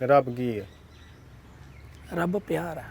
ਰੱਬ ਕੀ ਹੈ? ਰੱਬ ਪਿਆਰ ਹੈ,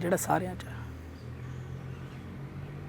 ਜਿਹੜਾ ਸਾਰਿਆਂ 'ਚ ਹੈ।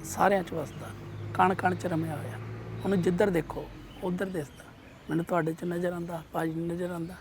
ਸਾਰਿਆਂ 'ਚ ਵਸਦਾ ਕਣ ਕਣ 'ਚ ਰਮਿਆ ਹੋਇਆ। ਉਹਨੂੰ ਜਿੱਧਰ ਦੇਖੋ, ਉਧਰ ਦਿਸਦਾ। ਮੈਨੂੰ ਤੁਹਾਡੇ 'ਚ ਨਜ਼ਰ ਆਉਂਦਾ, ਭਾਜੀ ਨੂੰ ਨਜ਼ਰ ਆਉਂਦਾ,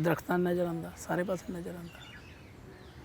ਦਰਖਤਾਂ ਨੂੰ ਨਜ਼ਰ ਆਉਂਦਾ, ਸਾਰੇ ਪਾਸੇ ਨਜ਼ਰ ਆਉਂਦਾ।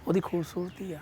ਉਹਦੀ ਖੂਬਸੂਰਤੀ ਆ।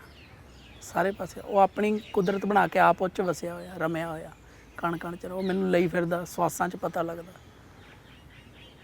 ਸਾਰੇ ਪਾਸੇ, ਉਹ ਆਪਣੀ ਕੁਦਰਤ ਬਣਾ ਕੇ ਆਪ ਉਹ 'ਚ ਵਸਿਆ ਹੋਇਆ, ਰਮਿਆ ਹੋਇਆ ਕਣ ਕਣ 'ਚ ਉਹ ਮੈਨੂੰ ਲਈ ਫਿਰਦਾ, ਸਵਾਸਾਂ 'ਚ ਪਤਾ ਲੱਗਦਾ।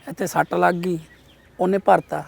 ਇੱਥੇ ਸੱਟ ਲੱਗ ਗਈ ਉਹਨੇ ਭਰਤਾ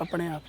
ਆਪਣੇ ਆਪ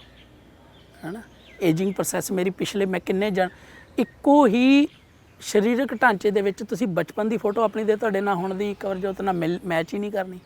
ਹੈਨਾ? ਏਜਿੰਗ ਪ੍ਰੋਸੈਸ ਮੇਰੀ ਪਿਛਲੇ ਮੈਂ ਕਿੰਨੇ ਜਨ ਇੱਕੋ ਹੀ ਸਰੀਰਕ ਢਾਂਚੇ ਦੇ ਵਿੱਚ ਤੁਸੀਂ ਬਚਪਨ ਦੀ ਫੋਟੋ ਆਪਣੀ ਦੇ ਤੁਹਾਡੇ ਨਾਲ ਹੁਣ ਦੀ ਕਵਰਜੋਤ ਨਾਲ ਮੈਚ ਹੀ ਨਹੀਂ ਕਰਨੀ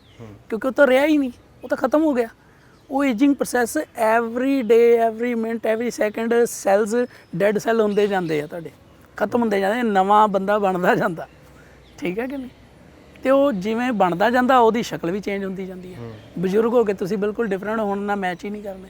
ਕਿਉਂਕਿ ਉਹ ਤਾਂ ਰਿਹਾ ਹੀ ਨਹੀਂ ਉਹ ਤਾਂ ਖਤਮ ਹੋ ਗਿਆ। ਉਹ ageing process every day every minute every second cells dead cell ਹੁੰਦੇ ਜਾਂਦੇ ਆ ਤੁਹਾਡੇ ਖਤਮ ਹੁੰਦੇ ਜਾਂਦੇ ਨਵਾਂ ਬੰਦਾ ਬਣਦਾ ਜਾਂਦਾ। ਠੀਕ ਹੈ ਕਿ ਨਹੀਂ? ਤੇ ਉਹ ਜਿਵੇਂ ਬਣਦਾ ਜਾਂਦਾ ਉਹਦੀ ਸ਼ਕਲ ਵੀ ਚੇਂਜ ਹੁੰਦੀ ਜਾਂਦੀ ਹੈ। ਬਜ਼ੁਰਗ ਹੋ ਕੇ ਤੁਸੀਂ ਬਿਲਕੁਲ ਡਿਫਰੈਂਟ ਹੁਣ ਨਾਲ ਮੈਚ ਹੀ ਨਹੀਂ ਕਰਨੇ।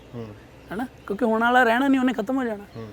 ਹੈਨਾ? ਕਿਉਂਕਿ ਹੁਣ ਵਾਲਾ ਰਹਿਣਾ ਨਹੀਂ ਉਹਨੇ ਖਤਮ ਹੋ ਜਾਣਾ।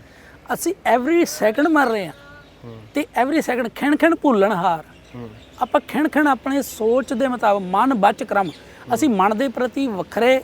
ਅਸੀਂ ਐਵਰੀ ਸੈਕਿੰਡ ਮਰ ਰਹੇ ਹਾਂ। ਤੇ ਐਵਰੀ ਸੈਕਿੰਡ ਖਿਣ ਖਿਣ ਭੁੱਲਣ ਹਾਰ। ਆਪਾਂ ਖਿਣ ਖਿਣ ਆਪਣੇ ਸੋਚ ਦੇ ਮੁਤਾਬਕ ਮਨ ਬਚ ਕਰਮ। ਅਸੀਂ ਮਨ ਦੇ ਪ੍ਰਤੀ ਵੱਖਰੇ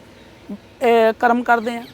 ਕਰਮ ਕਰਦੇ ਹਾਂ।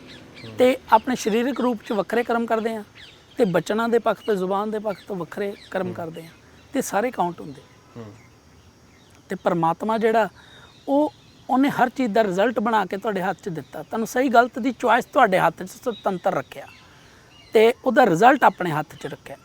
ਤੇ ਆਪਣੇ ਸਰੀਰਕ ਰੂਪ ਚ ਵੱਖਰੇ ਕਰਮ ਕਰਦੇ ਹਾਂ। ਤੇ ਬਚਨਾਂ ਦੇ ਪੱਖ ਤੋਂ ਜ਼ੁਬਾਨ ਦੇ ਪੱਖ ਤੋਂ ਵੱਖਰੇ ਕਰਮ ਕਰਦੇ ਹਾਂ। ਤੇ ਸਾਰੇ ਕਾਊਂਟ ਹੁੰਦੇ। ਹੂੰ। ਤੇ ਪਰਮਾਤਮਾ ਜਿਹੜਾ ਉਹ ਉਹਨੇ ਹਰ ਚੀਜ਼ ਦਾ ਰਿਜ਼ਲਟ ਬਣਾ ਕੇ ਤੁਹਾਡੇ ਹੱਥ 'ਚ ਦਿੱਤਾ। ਤੁਹਾਨੂੰ ਸਹੀ ਗਲਤ ਦੀ ਚੁਆਇਸ ਤੁਹਾਡੇ ਹੱਥ 'ਚ ਸੁਤੰਤਰ ਰੱਖਿਆ। ਤੇ ਉਹਦਾ ਰਿਜ਼ਲਟ ਆਪਣੇ ਹੱਥ 'ਚ ਰੱਖਿਆ।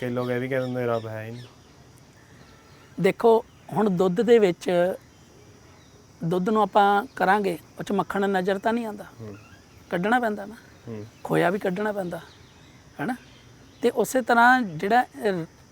ਕਈ ਲੋਕ ਇਹ ਵੀ ਕਹਿੰਦੇ ਨੇ ਰੱਬ ਹੈ ਹੀ ਨਹੀਂ। ਦੇਖੋ ਹੁਣ ਦੁੱਧ ਦੇ ਵਿੱਚ ਦੁੱਧ ਨੂੰ ਆਪਾਂ ਕਰਾਂਗੇ ਉਹ 'ਚ ਮੱਖਣ ਨਜ਼ਰ ਤਾਂ ਨਹੀਂ ਆਉਂਦਾ। ਕੱਢਣਾ ਪੈਂਦਾ ਨਾ। ਖੋਇਆ ਵੀ ਕੱਢਣਾ ਪੈਂਦਾ ਹੈਨਾ? ਤੇ ਉਸੇ ਤਰ੍ਹਾਂ ਜਿਹੜਾ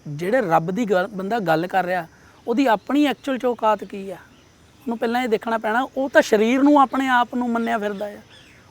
ਜਿਹੜੇ ਰੱਬ ਦੀ ਬੰਦਾ ਗੱਲ ਕਰ ਰਿਹਾ ਉਹਦੀ ਆਪਣੀ ਐਕਚੁਅਲ ਚੌਕਾਤ ਕੀ ਆ? ਉਹਨੂੰ ਪਹਿਲਾਂ ਇਹ ਦੇਖਣਾ ਪੈਣਾ, ਉਹ ਤਾਂ ਸਰੀਰ ਨੂੰ ਆਪਣੇ ਆਪ ਨੂੰ ਮੰਨਿਆ ਫਿਰਦਾ ਆ।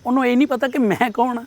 ਉਹਨੂੰ ਇਹ ਨਹੀਂ ਪਤਾ ਕਿ ਮੈਂ ਕੌਣ ਆ।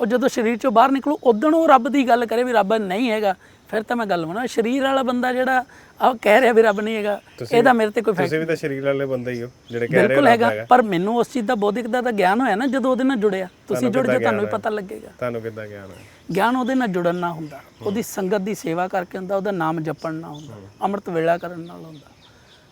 ਉਹ ਜਦੋਂ ਸਰੀਰ ਚੋਂ ਬਾਹਰ ਨਿਕਲੂ, ਉਦੋਂ ਉਹ ਰੱਬ ਦੀ ਗੱਲ ਕਰੇ ਵੀ ਰੱਬ ਨਹੀਂ ਹੈਗਾ। ਫਿਰ ਤਾਂ ਮੈਂ ਗੱਲ ਬਣਾ ਸਰੀਰ ਵਾਲਾ ਬੰਦਾ ਜਿਹੜਾ ਆ ਕਹਿ ਰਿਹਾ ਵੀ ਰੱਬ ਨਹੀਂ ਹੈਗਾ ਇਹਦਾ ਮੇਰੇ ਤੇ ਕੋਈ ਫੈਕਟ ਤੁਸੀਂ ਵੀ ਤਾਂ ਸ਼ਰੀਰ ਵਾਲੇ ਬੰਦੇ ਹੀ ਹੋ ਜਿਹੜੇ ਕਹਿ ਰਹੇ ਬਿਲਕੁਲ ਹੈਗਾ ਪਰ ਮੈਨੂੰ ਉਸ ਚੀਜ਼ ਦਾ ਬੌਧਿਕ ਦਾ ਤਾਂ ਗਿਆਨ ਹੋਇਆ ਨਾ ਜਦੋਂ ਉਹਦੇ ਨਾਲ ਜੁੜਿਆ। ਤੁਸੀਂ ਜੁੜ ਜਾਓ ਤੁਹਾਨੂੰ ਵੀ ਪਤਾ ਲੱਗੇਗਾ। ਤੁਹਾਨੂੰ ਕਿੱਦਾਂ ਗਿਆਨ ਹੈ ਗਿਆਨ ਉਹਦੇ ਨਾਲ ਜੁੜਨ ਨਾਲ ਹੁੰਦਾ ਉਹਦੀ ਸੰਗਤ ਦੀ ਸੇਵਾ ਕਰਕੇ ਹੁੰਦਾ ਉਹਦਾ ਨਾਮ ਜਪਣ ਨਾਲ ਹੁੰਦਾ ਅੰਮ੍ਰਿਤ ਵੇਲਾ ਕਰਨ ਨਾਲ ਹੁੰਦਾ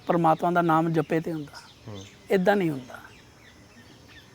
ਪਰਮਾਤਮਾ ਦਾ ਨਾਮ ਜਪੇ ਤੇ ਹੁੰਦਾ ਇਦਾਂ ਨਹੀਂ ਹੁੰਦਾ।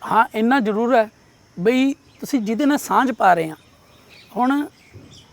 ਹਾਂ ਇੰਨਾ ਜ਼ਰੂਰ ਹੈ ਬਈ ਤੁਸੀਂ ਜਿਹਦੇ ਨਾਲ ਸਾਂਝ ਪਾ ਰਹੇ ਆ ਹੁਣ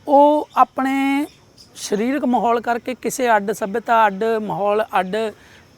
ਉਹ ਆਪਣੇ ਸਰੀਰਕ ਮਾਹੌਲ ਕਰਕੇ ਕਿਸੇ ਅੱਡ ਸਭਿਅਤਾ, ਅੱਡ ਮਾਹੌਲ, ਅੱਡ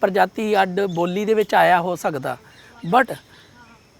ਪ੍ਰਜਾਤੀ, ਅੱਡ ਬੋਲੀ ਦੇ ਵਿੱਚ ਆਇਆ ਹੋ ਸਕਦਾ। ਬਟ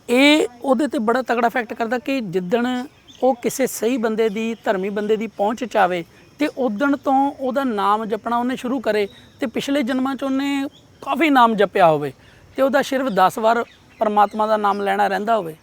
ਇਹ ਉਹਦੇ ਤੇ ਬੜਾ ਤਕੜਾ ਇਫੈਕਟ ਕਰਦਾ ਕਿ ਜਿੱਦਣ ਉਹ ਕਿਸੇ ਸਹੀ ਬੰਦੇ ਦੀ, ਧਰਮੀ ਬੰਦੇ ਦੀ ਪਹੁੰਚ ਚ ਆਵੇ ਤੇ ਉਦਣ ਤੋਂ ਉਹਦਾ ਨਾਮ ਜਪਣਾ ਉਹਨੇ ਸ਼ੁਰੂ ਕਰੇ ਤੇ ਪਿਛਲੇ ਜਨਮਾਂ ਚ ਉਹਨੇ ਕਾਫੀ ਨਾਮ ਜਪਿਆ ਹੋਵੇ ਤੇ ਉਹਦਾ ਸਿਰਫ 10 ਵਾਰ ਪਰਮਾਤਮਾ ਦਾ ਨਾਮ ਲੈਣਾ ਰਹਿੰਦਾ ਹੋਵੇ।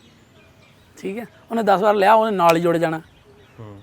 ਠੀਕ ਹੈ? ਉਹਨੇ 10 ਵਾਰ ਲਿਆ, ਉਹਨੇ ਨਾਲ ਹੀ ਜੁੜ ਜਾਣਾ।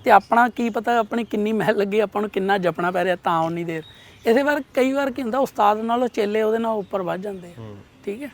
ਤੇ ਆਪਣਾ ਕੀ ਪਤਾ ਆਪਣੀ ਕਿੰਨੀ ਮਹਿਲ ਲੱਗੀ ਆਪਾਂ ਨੂੰ ਕਿੰਨਾ ਜਪਣਾ ਪੈ ਰਿਹਾ ਤਾਂ ਉਨੀ ਦੇਰ। ਇਸੇ ਵਾਰ ਕਈ ਵਾਰ ਕੀ ਹੁੰਦਾ ਉਸਤਾਦ ਨਾਲੋਂ ਚੇਲੇ ਉਹਦੇ ਨਾਲ ਉੱਪਰ ਵੱਧ ਜਾਂਦੇ ਆ ਠੀਕ ਹੈ?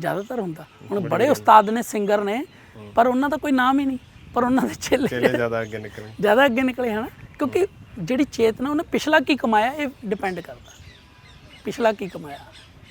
ਜ਼ਿਆਦਾਤਰ ਹੁੰਦਾ। ਹੁਣ ਬੜੇ ਉਸਤਾਦ ਨੇ ਸਿੰਗਰ ਨੇ ਪਰ ਉਹਨਾਂ ਦਾ ਕੋਈ ਨਾਮ ਹੀ ਨਹੀਂ ਪਰ ਉਹਨਾਂ ਦੇ ਚੇਲੇ ਚੇਲੇ ਜ਼ਿਆਦਾ ਅੱਗੇ ਨਿਕਲੇ। ਜ਼ਿਆਦਾ ਅੱਗੇ ਨਿਕਲੇ ਹਨ? ਕਿਉਂਕਿ ਜਿਹੜੀ ਚੇਤਨਾ ਉਹਨੇ ਪਿਛਲਾ ਕੀ ਕਮਾਇਆ ਇਹ ਡਿਪੈਂਡ ਕਰਦਾ। ਪਿਛਲਾ ਕੀ ਕਮਾਇਆ?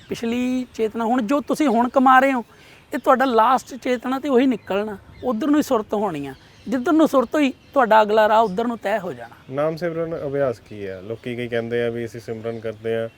ਪਿਛਲੀ ਚੇਤਨਾ ਹੁਣ ਜੋ ਤੁਸੀਂ ਹੁਣ ਕਮਾ ਰਹੇ ਹੋ ਇਹ ਤੁਹਾਡਾ ਲਾਸਟ ਚੇਤਨਾ ਤੇ ਉਹੀ ਨਿਕਲਣਾ ਉਧਰ ਨੂੰ ਹੀ ਸੁਰਤ ਹੋਣੀ ਆ। ਜਿੱਧਰ ਨੂੰ ਸੁਰਤ ਹੋਈ ਤੁਹਾਡਾ ਅਗਲਾ ਰਾਹ ਉਧਰ ਨੂੰ ਤੈਅ ਹੋ ਜਾਣਾ। ਨਾਮ ਸਿਮਰਨ ਅਭਿਆਸ ਕੀ ਹੈ? ਲੋਕੀ ਕਈ ਕਹਿੰਦੇ ਆ ਵੀ ਅਸੀਂ ਸਿਮਰਨ ਕਰਦੇ ਆ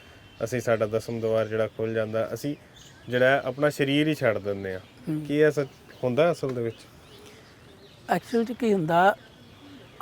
ਅਸੀਂ ਸਾਡਾ ਦਸਮ ਦੁਆਰ ਜਿਹੜਾ ਖੁੱਲ ਜਾਂਦਾ ਅਸੀਂ ਜਿਹੜਾ ਆਪਣਾ ਸਰੀਰ ਹੀ ਛੱਡ ਦਿੰਦੇ ਆ। ਕੀ ਇਹ ਸੱਚ ਹੁੰਦਾ ਅਸਲ ਦੇ ਵਿੱਚ? ਐਕਚੁਅਲ ਚ ਕੀ ਹੁੰਦਾ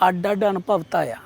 ਅੱਡ ਅੱਡ ਅਨੁਭਵਤਾ ਆ।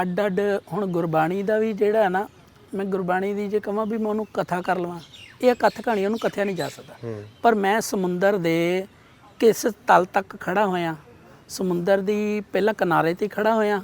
ਅੱਡ ਅੱਡ ਹੁਣ ਗੁਰਬਾਣੀ ਦਾ ਵੀ ਜਿਹੜਾ ਨਾ ਮੈਂ ਗੁਰਬਾਣੀ ਦੀ ਜੇ ਕਹਾਂ ਵੀ ਮੈਂ ਉਹਨੂੰ ਕਥਾ ਕਰ ਲਵਾਂ ਇਹ ਕਥ ਕਹਾਣੀ ਉਹਨੂੰ ਕਥਿਆ ਨਹੀਂ ਜਾ ਸਕਦਾ। ਪਰ ਮੈਂ ਸਮੁੰਦਰ ਦੇ ਕਿਸ ਤਲ ਤੱਕ ਖੜਾ ਹੋਇਆ ਸਮੁੰਦਰ ਦੀ ਪਹਿਲਾਂ ਕਿਨਾਰੇ ਤੇ ਖੜਾ ਹੋਇਆ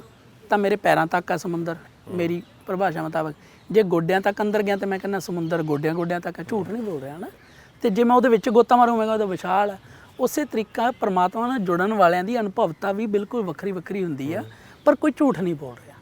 ਤਾਂ ਮੇਰੇ ਪੈਰਾਂ ਤੱਕ ਆ ਸਮੁੰਦਰ ਮੇਰੀ ਪਰਿਭਾਸ਼ਾ ਮੁਤਾਬਕ। ਜੇ ਗੋਡਿਆਂ ਤੱਕ ਅੰਦਰ ਗਿਆ ਤੇ ਮੈਂ ਕਹਿੰਦਾ ਸਮੁੰਦਰ ਗੋਡਿਆਂ ਗੋਡਿਆਂ ਤੱਕ ਆ ਝੂਠ ਨਹੀਂ ਬੋਲ ਰਿਹਾ ਨਾ ਤੇ ਜੇ ਮੈਂ ਉਹਦੇ ਵਿੱਚ ਗੋਤਾ ਮਾਰੂੰਗਾ ਉਹਦਾ ਵਿਸ਼ਾਲ ਹੈ ਉਸੇ ਤਰੀਕਾ ਪਰਮਾਤਮਾ ਨਾਲ ਜੁੜਨ ਵਾਲਿਆਂ ਦੀ ਅਨੁਭਵਤਾ ਵੀ ਬਿਲਕੁਲ ਵੱਖਰੀ ਵੱਖਰੀ ਹੁੰਦੀ ਆ ਪਰ ਕੋਈ ਝੂਠ ਨਹੀਂ ਬੋਲ ਰਿਹਾ।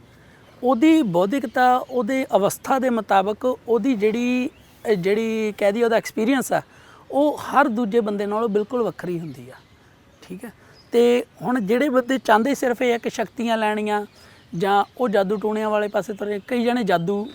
ਉਹਦੀ ਬੌਧਿਕਤਾ ਉਹਦੇ ਅਵਸਥਾ ਦੇ ਮੁਤਾਬਕ ਉਹਦੀ ਜਿਹੜੀ ਜਿਹੜੀ ਕਹਿ ਦਈਏ ਉਹਦਾ ਐਕਸਪੀਰੀਅੰਸ ਆ ਉਹ ਹਰ ਦੂਜੇ ਬੰਦੇ ਨਾਲੋਂ ਬਿਲਕੁਲ ਵੱਖਰੀ ਹੁੰਦੀ ਆ। ਠੀਕ ਹੈ? ਤੇ ਹੁਣ ਜਿਹੜੇ ਬੰਦੇ ਚਾਹੁੰਦੇ ਸਿਰਫ ਇਹ ਆ ਕਿ ਸ਼ਕਤੀਆਂ ਲੈਣੀਆਂ ਜਾਂ ਉਹ ਜਾਦੂ ਟੂਣਿਆਂ ਵਾਲੇ ਪਾਸੇ ਤੁਰੇ ਕਈ ਜਣੇ ਜਾਦੂ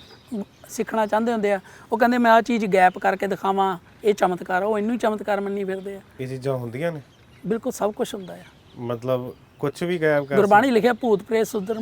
ਸਿੱਖਣਾ ਚਾਹੁੰਦੇ ਹੁੰਦੇ ਆ। ਉਹ ਕਹਿੰਦੇ ਮੈਂ ਆ ਚੀਜ਼ ਗੈਪ ਕਰਕੇ ਦਿਖਾਵਾਂ ਇਹ ਚਮਤਕਾਰ ਆ, ਉਹ ਇਹਨੂੰ ਹੀ ਚਮਤਕਾਰ ਮੰਨੀ ਫਿਰਦੇ ਆ। ਇਹ ਚੀਜ਼ਾਂ ਹੁੰਦੀਆਂ ਨੇ? ਬਿਲਕੁਲ ਸਭ ਕੁਝ ਹੁੰਦਾ ਆ। ਮਤਲਬ ਕੁਝ ਵੀ ਗਾਇਬ ਕਰ ਗੁਰਬਾਣੀ ਲਿਖਿਆ ਭੂਤ ਪ੍ਰੇਤ ਸੁਦਰ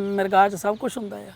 ਮਿਰਗਾਜ ਸਭ ਕੁਝ ਹੁੰਦਾ ਆ।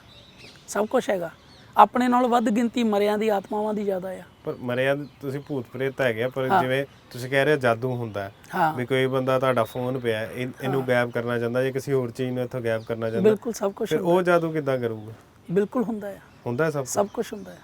ਸਭ ਕੁਝ ਹੈਗਾ। ਆਪਣੇ ਨਾਲ ਵੱਧ ਗਿਣਤੀ ਮਰਿਆਂ ਦੀ ਆਤਮਾਵਾਂ ਦੀ ਜ਼ਿਆਦਾ ਆ। ਪਰ ਮਰਿਆ ਤੁਸੀਂ ਭੂਤ ਪ੍ਰੇਤ ਤਾਂ ਹੈਗੇ ਆ, ਪਰ ਜਿਵੇਂ ਤੁਸੀਂ ਕਹਿ ਰਹੇ ਹੋ ਜਾਦੂ ਹੁੰਦਾ ਹੈ। ਹਾਂ। ਵੀ ਕੋਈ ਬੰਦਾ ਤੁਹਾਡਾ ਫੋਨ ਪਿਆ ਹੈ, ਇਹ- ਇਹਨੂੰ ਗਾਇਬ ਕਰਨਾ ਚਾਹੁੰਦਾ ਜਾਂ ਕਿਸੇ ਹੋਰ ਚੀਜ਼ ਨੂੰ ਇੱਥੋਂ ਗਾਇਬ ਕਰਨਾ ਚਾਹੁੰਦਾ ਬਿਲਕੁਲ ਸਭ ਕੁਝ ਫਿਰ ਉਹ ਜਾਦੂ ਕਿੱਦਾਂ ਕਰੂਗਾ? ਬਿਲਕੁਲ ਹੁੰਦਾ ਆ। ਹੁੰਦਾ ਹੈ ਸਭ ਸਭ ਕੁਝ ਹੁੰਦਾ ਆ।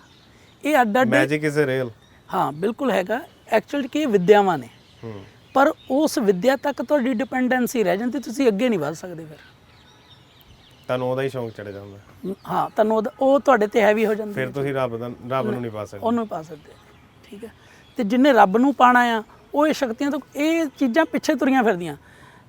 ਇਹ ਅੱਡ ਅੱਡ ਮੈਜਿਕ ਇਜ਼ ਰੀਅਲ ਹਾਂ ਬਿਲਕੁਲ ਹੈਗਾ। ਐਕਚੁਅਲ ਕੀ ਇਹ ਵਿਦਿਆਵਾਂ ਨੇ। ਹੂੰ। ਪਰ ਉਸ ਵਿਦਿਆ ਤੱਕ ਤੁਹਾਡੀ ਡਿਪੈਂਡੈਂਸੀ ਰਹਿ ਜਾਂਦੀ ਤੁਸੀਂ ਅੱਗੇ ਨਹੀਂ ਵਧ ਸਕਦੇ ਫਿਰ। ਤੁਹਾਨੂੰ ਉਹਦਾ ਹੀ ਸ਼ੌਂਕ ਚੜ ਜਾਂਦਾ। ਹਾਂ ਤੁਹਾਨੂੰ ਉਹਦਾ- ਉਹ ਤੁਹਾਡੇ ਤੇ ਹੈਵੀ ਹੋ ਜਾਂਦੀ ਫਿਰ ਤੁਸੀਂ ਰੱਬ ਦਾ ਰੱਬ ਨੂੰ ਨਹੀਂ ਪਾ ਸਕਦੇ। ਉਹਨੂੰ ਪਾ ਸਕਦੇ। ਠੀਕ ਹੈ। ਤੇ ਜਿੰਨੇ ਰੱਬ ਨੂੰ ਪਾਣਾ ਆ ਉਹ ਇਹ ਸ਼ਕਤੀਆਂ ਤੋਂ ਇਹ ਚੀਜ਼ਾਂ ਪਿੱਛੇ ਤੁਰੀਆਂ ਫਿਰਦੀਆਂ।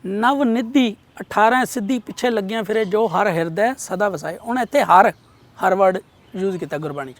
ਨਵ ਨਿਧੀ 18 ਸਿੱਧੀ ਪਿੱਛੇ ਲੱਗੀਆਂ ਫਿਰੇ ਜੋ ਹਰ ਹਿਰਦੈ ਸਦਾ ਵਸਾਏ। ਹੁਣ ਇੱਥੇ ਹਰ ਹਰ ਵਰਡ ਯੂਜ਼ ਕੀਤਾ ਗੁਰਬਾਣੀ 'ਚ।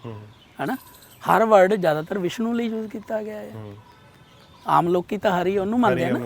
ਹੈਨਾ? ਹਰ ਵਰਡ ਜ਼ਿਆਦਾਤਰ ਵਿਸ਼ਨੂੰ ਲਈ ਯੂਜ਼ ਕੀਤਾ ਗਿਆ ਹੈ ਹੂੰ। ਆਮ ਲੋਕੀ ਤਾਂ ਹਰੀ ਉਹਨੂੰ ਮੰਨਦੇ ਆ ਨਾ।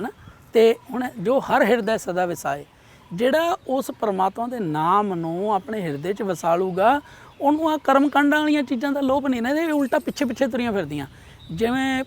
ਹਨਾ? ਤੇ ਹੁਣ ਜੋ ਹਰ ਹਿਰਦੈ ਸਦਾ ਵਸਾਏ। ਜਿਹੜਾ ਉਸ ਪਰਮਾਤਮਾ ਦੇ ਨਾਮ ਨੂੰ ਆਪਣੇ ਹਿਰਦੇ 'ਚ ਵਸਾਲੂਗਾ, ਉਹਨੂੰ ਆ ਕਰਮ ਕਾਂਡਾਂ ਵਾਲੀਆਂ ਚੀਜ਼ਾਂ ਦਾ ਲੋਭ ਨਹੀਂ ਨਾ, ਇਹਦੇ ਉਲਟਾ ਪਿੱਛੇ ਪਿੱਛੇ ਤੁਰੀਆਂ ਫਿਰਦੀਆਂ। ਜਿਵੇਂ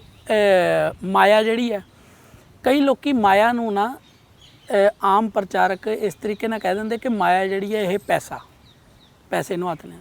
ਮਾਇਆ ਜਿਹੜੀ ਹੈ, ਕਈ ਲੋਕੀ ਮਾਇਆ ਨੂੰ ਨਾ ਆਮ ਪ੍ਰਚਾਰਕ ਇਸ ਤਰੀਕੇ ਨਾਲ ਕਹਿ ਦਿੰਦੇ ਕਿ ਮਾਇਆ ਜਿਹੜੀ ਹੈ ਇਹ ਪੈਸਾ, ਪੈਸੇ ਨੂੰ ਹੱਥ ਨੇ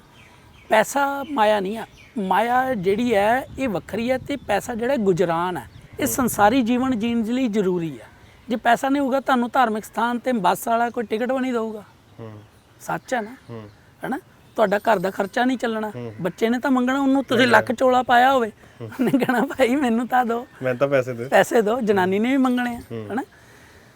ਪੈਸਾ ਮਾਇਆ ਨਹੀਂ ਆ, ਮਾਇਆ ਜਿਹੜੀ ਹੈ ਇਹ ਵੱਖਰੀ ਹੈ ਤੇ ਪੈਸਾ ਜਿਹੜਾ ਗੁਜਰਾਨ ਹੈ, ਇਹ ਸੰਸਾਰੀ ਜੀਵਨ ਜੀਣ ਲਈ ਜ਼ਰੂਰੀ ਹੈ। ਜੇ ਪੈਸਾ ਨਹੀਂ ਹੋਊਗਾ ਤੁਹਾਨੂੰ ਧਾਰਮਿਕ ਸਥਾਨ ਤੇ ਬੱਸ ਵਾਲਾ ਕੋਈ ਟਿਕਟ ਵੀ ਨਹੀਂ ਦਊਗਾ। ਹੂੰ। ਸੱਚ ਹੈ ਨਾ? ਹੂੰ। ਹੈਨਾ? ਤੁਹਾਡਾ ਘਰ ਦਾ ਖਰਚਾ ਨਹੀਂ ਚੱਲਣਾ। ਬੱਚੇ ਨੇ ਤਾਂ ਮੰਗਣਾ ਉਹਨੂੰ ਤੁਸੀਂ ਲੱਖ ਚੋਲਾ ਪਾਇਆ ਹੋਵੇ। ਉਹਨੇ ਕਹਿਣਾ ਭਾਈ ਮੈਨੂੰ ਤਾਂ ਦਿਓ ਮੈਂ ਤਾਂ ਪੈਸੇ ਦੇ ਪੈਸੇ ਦਿਓ ਜਨਾਨੀ ਨੇ ਵੀ ਮੰਗਣੇ ਆ ਹੈਨਾ?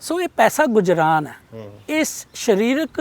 ਸੋ ਇਹ ਪੈਸਾ ਗੁਜਰਾਨ ਹੈ। ਇਸ ਸਰੀਰਕ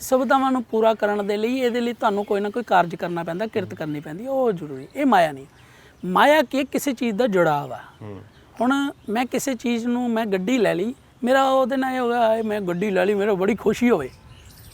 ਸੁਵਿਧਾਵਾਂ ਨੂੰ ਪੂਰਾ ਕਰਨ ਦੇ ਲਈ ਇਹਦੇ ਲਈ ਤੁਹਾਨੂੰ ਕੋਈ ਨਾ ਕੋਈ ਕਾਰਜ ਕਰਨਾ ਪੈਂਦਾ ਕਿਰਤ ਕਰਨੀ ਪੈਂਦੀ ਉਹ ਜ਼ਰੂਰੀ ਇਹ ਮਾਇਆ ਨਹੀਂ। ਮਾਇਆ ਕੀ? ਕਿਸੇ ਚੀਜ਼ ਦਾ ਜੁੜਾਵ ਆ। ਹੂੰ। ਹੁਣ ਮੈਂ ਕਿਸੇ ਚੀਜ਼ ਨੂੰ ਮੈਂ ਗੱਡੀ ਲੈ ਲਈ ਮੇਰਾ ਉਹਦੇ ਨਾਲ ਇਹ ਹੋ ਗਿਆ ਹਾਏ ਮੈਂ ਗੱਡੀ ਲੈ ਲਈ ਮੇਰਾ ਬੜੀ ਖੁਸ਼ੀ ਹੋਵੇ।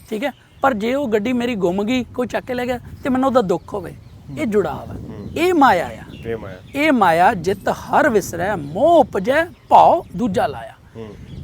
ਠੀਕ ਹੈ? ਪਰ ਜੇ ਉਹ ਗੱਡੀ ਮੇਰੀ ਗੁੰਮ ਗਈ ਕੋਈ ਚੱਕ ਕੇ ਲੈ ਗਿਆ ਤੇ ਮੈਨੂੰ ਉਹਦਾ ਦੁੱਖ ਹੋਵੇ। ਇਹ ਜੁੜਾਵ ਹੈ। ਇਹ ਮਾਇਆ ਆ। ਇਹ ਮਾਇਆ। ਇਹ ਮਾਇਆ ਜਿਤ ਹਰ ਵਿਸਰੈ ਮੋਹ ਉਪਜੈ ਭਾਉ ਦੂਜਾ ਲਾਇਆ।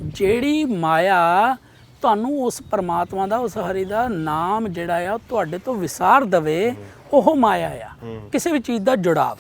ਜਿਹੜੀ ਮਾਇਆ ਤੁਹਾਨੂੰ ਉਸ ਪਰਮਾਤਮਾ ਦਾ ਉਸ ਹਰੀ ਦਾ ਨਾਮ ਜਿਹੜਾ ਆ ਤੁਹਾਡੇ ਤੋਂ ਵਿਸਾਰ ਦਵੇ ਉਹ ਮਾਇਆ ਆ। ਕਿਸੇ ਵੀ ਚੀਜ਼ ਦਾ ਜੁੜਾਵ।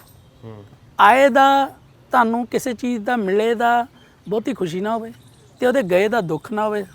ਆਏ ਦਾ ਤੁਹਾਨੂੰ ਕਿਸੇ ਚੀਜ਼ ਦਾ ਮਿਲੇ ਦਾ ਬਹੁਤੀ ਖੁਸ਼ੀ ਨਾ ਹੋਵੇ ਤੇ ਉਹਦੇ ਗਏ ਦਾ ਦੁੱਖ ਨਾ ਹੋਵੇ।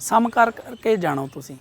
ਸਮਕਾਰ ਕਰਕੇ ਜਾਣੋ ਤੁਸੀਂ।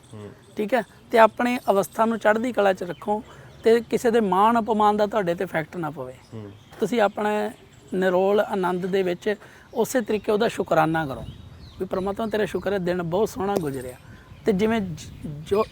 ਠੀਕ ਹੈ? ਤੇ ਆਪਣੇ ਅਵਸਥਾ ਨੂੰ ਚੜ੍ਹਦੀ ਕਲਾ 'ਚ ਰੱਖੋ ਤੇ ਕਿਸੇ ਦੇ ਮਾਣ ਅਪਮਾਨ ਦਾ ਤੁਹਾਡੇ ਤੇ ਇਫੈਕਟ ਨਾ ਪਵੇ। ਤੁਸੀਂ ਆਪਣੇ ਨਿਰੋਲ ਆਨੰਦ ਦੇ ਵਿੱਚ ਉਸੇ ਤਰੀਕੇ ਉਹਦਾ ਸ਼ੁਕਰਾਨਾ ਕਰੋ ਵੀ ਪ੍ਰਮਾਤਮਾ ਤੇਰਾ ਸ਼ੁਕਰ ਹੈ ਦਿਨ ਬਹੁਤ ਸੋਹਣਾ ਗੁਜ਼ਰਿਆ। ਤੇ ਜਿਵੇਂ ਜ-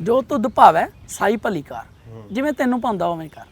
ਜੋ ਤੁਧ ਭਾਵੈ ਸਾਈ ਭਲੀ ਕਰ। ਜਿਵੇਂ ਤੈਨੂੰ ਪਾਉਂਦਾ ਉਵੇਂ ਕਰ।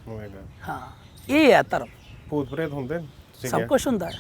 ਹਾਂ ਇਹ ਹੈ ਧਰਮ। ਭੂਤ ਪ੍ਰੇਤ ਹੁੰਦੇ ਨੇ? ਤੁਸੀਂ ਸਭ। ਕੁਝ ਹੁੰਦਾ ਹੈ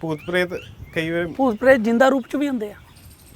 ਭੂਤ ਪ੍ਰੇਤ ਕਈ ਵਾਰ ਭੂਤ ਪ੍ਰੇਤ ਜਿੰਦਾ ਰੂਪ ਚ ਵੀ ਹੁੰਦੇ ਆ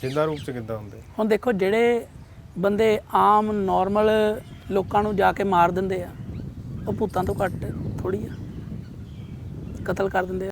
ਜਿੰਦਾ ਰੂਪ ਚ ਕਿੱਦਾਂ ਹੁੰਦੇ ਹੁਣ ਦੇਖੋ ਜਿਹੜੇ ਬੰਦੇ ਆਮ ਨਾਰਮਲ ਲੋਕਾਂ ਨੂੰ ਜਾ ਕੇ ਮਾਰ ਦਿੰਦੇ ਆ ਉਹ ਭੂਤਾਂ ਤੋਂ ਘੱਟ ਥੋੜੀ ਆ ਕਤਲ ਕਰ ਦਿੰਦੇ ਆ